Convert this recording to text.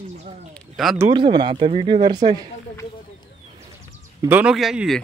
यहाँ दूर से बनाते वीडियो इधर से। दोनों की आई ये?